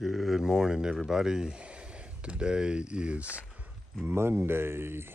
Good morning, everybody. Today is Monday,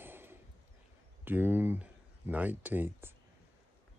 June 19th,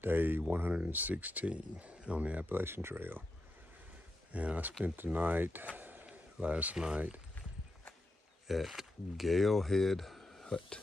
day 116 on the Appalachian Trail. And I spent the night last night at Galehead Hut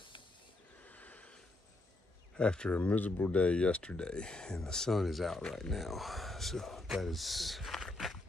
after a miserable day yesterday, and the sun is out right now. So that is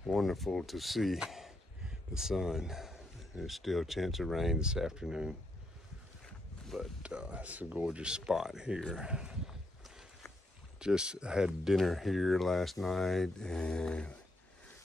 wonderful to see the sun. There's still a chance of rain this afternoon, but uh, it's a gorgeous spot here. Just had dinner here last night and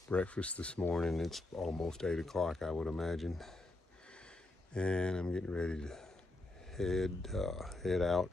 breakfast this morning. It's almost eight o'clock, I would imagine, and I'm getting ready to head uh, head out.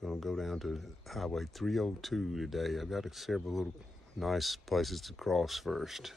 Gonna go down to Highway 302 today. I've got several little nice places to cross first.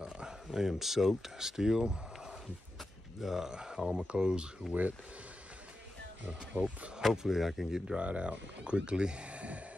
Uh, I am soaked still. Uh, all my clothes are wet. Uh, hope, hopefully I can get dried out quickly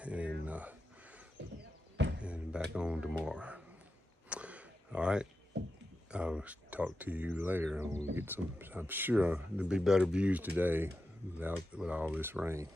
and uh, and back on tomorrow. All right. I'll talk to you later and we'll get some, I'm sure there'll be better views today without with all this rain.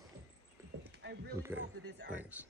okay, thanks.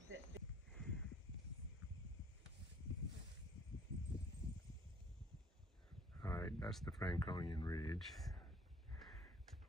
Right, that's the Franconia Ridge.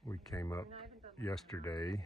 We came up yesterday,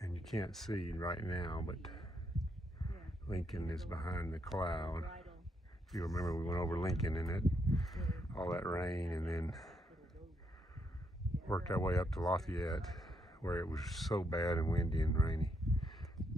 and you can't see right now, but Lincoln is behind the cloud. If you remember, we went over Lincoln in it, all that rain, and then worked our way up to Lafayette, where it was so bad and windy and rainy.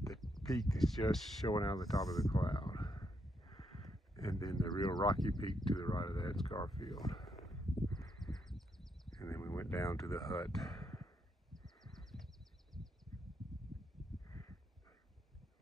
The peak is just showing out of the top of the cloud. And then the real rocky peak to the right of that is Garfield. And then we went down to the hut.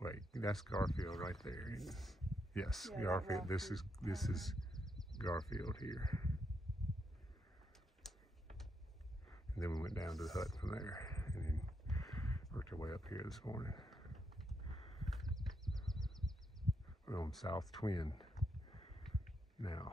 Wait, that's Garfield right there. Yes, yeah, Garfield. This is this is Garfield here. And then we went down to the hut from there and then worked our way up here this morning. We're on South Twin now.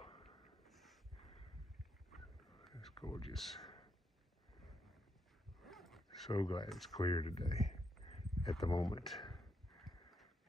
It's gorgeous. So glad it's clear today at the moment.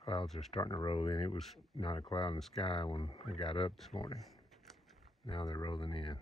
Clouds are starting to roll in. It was not a cloud in the sky when I got up this morning. Now they're rolling in.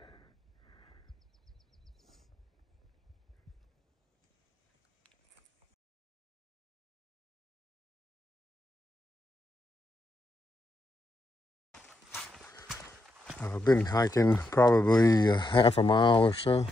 I've been hiking probably half a mile or so.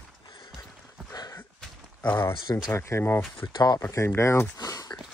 Uh, since I came off the top, I came down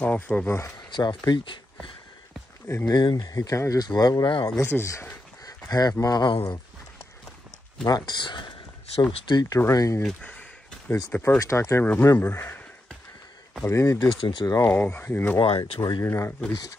off of a uh, South Peak and then he kind of just leveled out. This is half mile of not so steep terrain. It's the first I can remember of any distance at all in the whites where you're not at least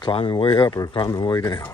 climbing way up or climbing way down.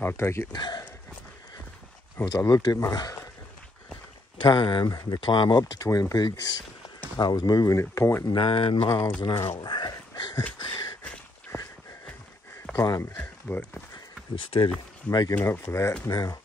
I'll take it. Once I looked at my time to climb up to Twin Peaks, I was moving at 0.9 miles an hour. Climbing, but it's steady making up for that now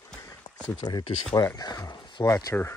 since I hit this flat, flatter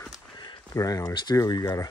ground. And still, you gotta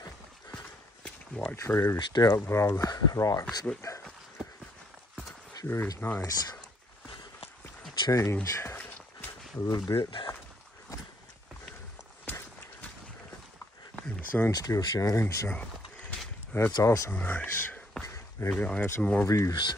watch for every step with all the rocks, but sure is nice. Change a little bit. Sun's still shining, so that's also nice. Maybe I'll have some more views.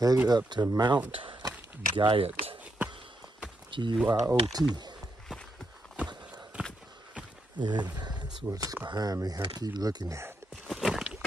Headed up to Mount Guyot. G-U-I-O-T. And that's what's behind me. I keep looking at.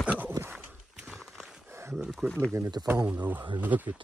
Oh. I better quit looking at the phone though and look at,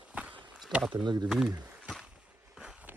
stop and look at the view.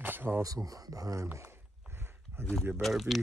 It's awesome behind me. I'll give you a better view.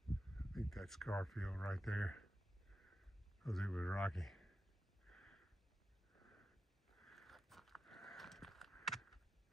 I think that's Garfield right there because it was rocky.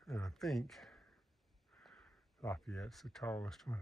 And I think Lafayette's the tallest one.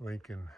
Lincoln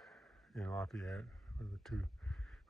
and Lafayette were the two.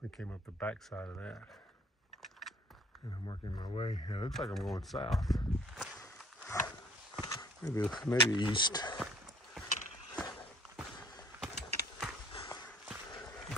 We came up the backside of that. And I'm working my way. It looks like I'm going south. Maybe, maybe east.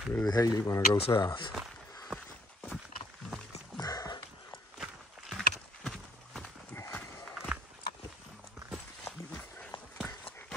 Really hate it when I go south.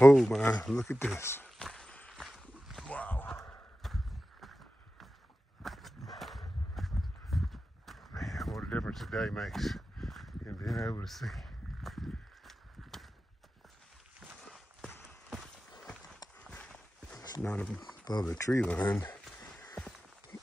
Oh man, look at this. Wow. Man, what a difference a day makes in being able to see. It's not above the tree line,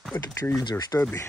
but the trees are stubby.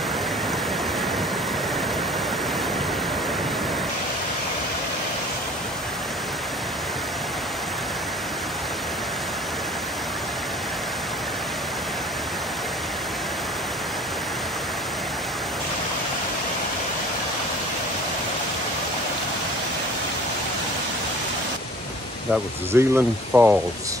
That was Zealand Falls.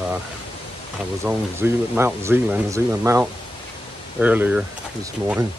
Uh, I was on Zealand, Mount Zeeland, Zealand Mount earlier this morning.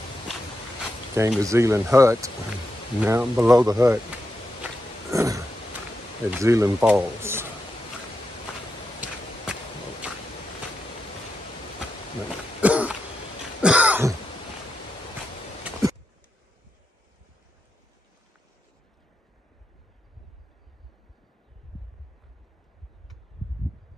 Came to Zealand Hut. Now below the hut at Zealand Falls.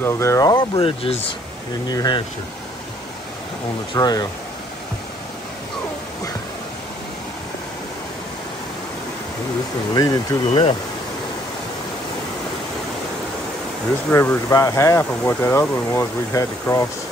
So there are bridges in New Hampshire on the trail. Oh, this is leaning to the left. This river is about half of what that other one was we had to cross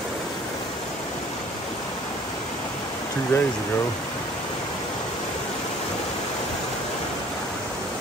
two days ago.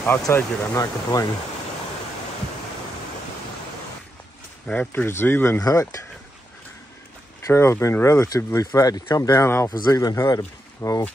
I'll take it, I'm not complaining. After Zealand Hut. Trail's been relatively flat. You come down off of Zealand Hut, oh,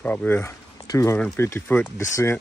probably a 250 foot descent,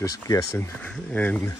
just guessing. And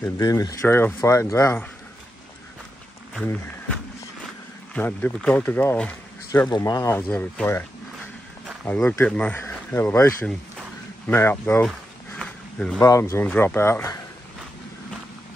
and then the trail flattens out. And not difficult at all. Several miles of it flat. I looked at my elevation map though, and the bottom's gonna drop out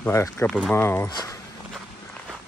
last couple of miles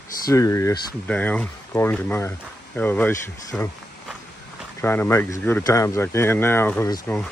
serious down according to my elevation. So trying to make as good a time as I can now because it's going to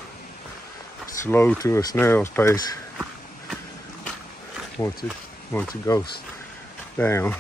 slow to a snail's pace once it once it goes down.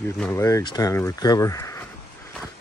Give my legs time to recover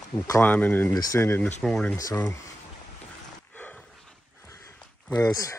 from climbing and descending this morning, so that's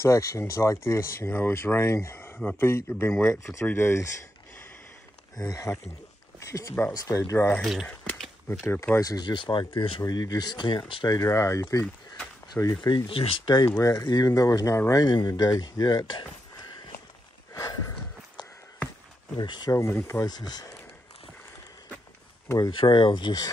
sections like this, you know, it's rain. My feet have been wet for three days. And I can just about stay dry here. But there are places just like this where you just can't stay dry, your feet. So your feet just stay wet, even though it's not raining today yet. There's so many places where the trail's just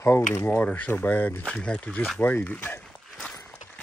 holding water so bad that you have to just wade it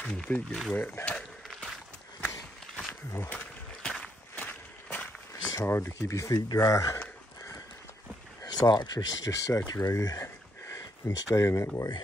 and your feet get wet. It's hard to keep your feet dry. Socks are just saturated and staying that way.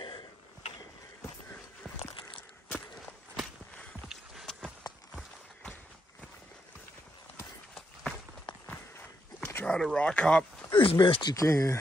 Try to rock hop as best you can.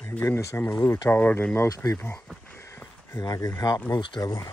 Thank goodness I'm a little taller than most people and I can hop most of them,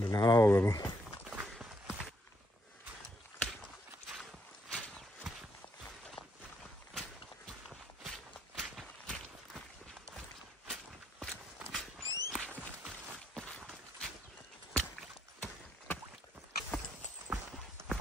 but not all of them.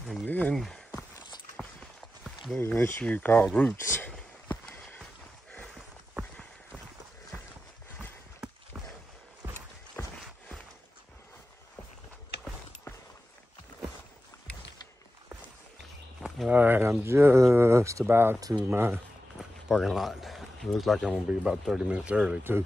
And then there's an issue called roots. All right, I'm just about to my parking lot. It looks like I'm gonna be about 30 minutes early too.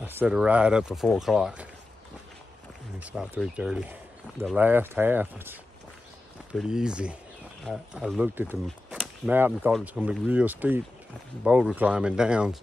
I set a ride up for four o'clock. It's about 3.30. The last half is pretty easy. I, I looked at the map and thought it was gonna be real steep boulder climbing down.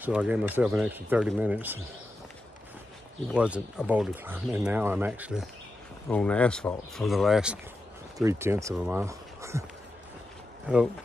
So I gave myself an extra 30 minutes. It wasn't a boulder climb, and now I'm actually on asphalt for the last three tenths of a mile. So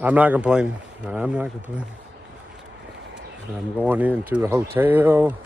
I'm not complaining. I'm not complaining. I'm going into a hotel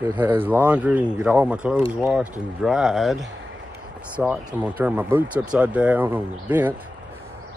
that has laundry and get all my clothes washed and dried. Socks. I'm gonna turn my boots upside down on the vent.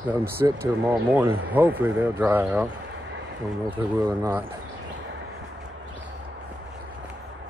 Let them sit till tomorrow morning. Hopefully they'll dry out. Don't know if they will or not.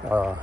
Uh,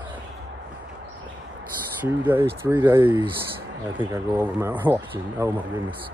two days, three days. I think I go over Mount Washington. Oh my goodness.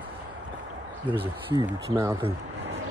There's a huge mountain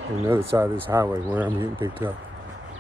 on the other side of this highway where I'm getting picked up.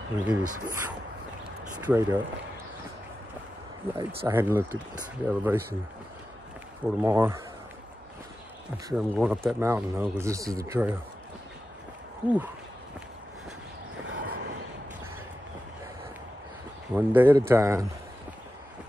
And it is straight up. Yikes, I hadn't looked at the elevation for tomorrow. I'm sure I'm going up that mountain though, because this is the trail. Whew. One day at a time,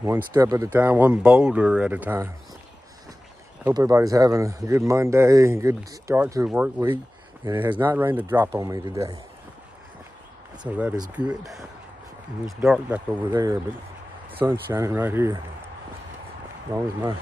one step at a time, one boulder at a time. Hope everybody's having a good Monday and good start to the work week. And it has not rained a drop on me today. So that is good. And it's dark back over there, but sun's shining right here. As long as my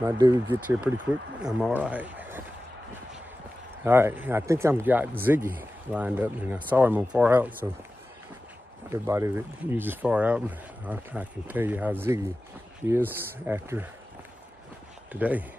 my dude gets here pretty quick, I'm all right. All right, I think I've got Ziggy lined up, and I saw him on Far Out, so everybody that uses Far Out, I, I can tell you how Ziggy is after today.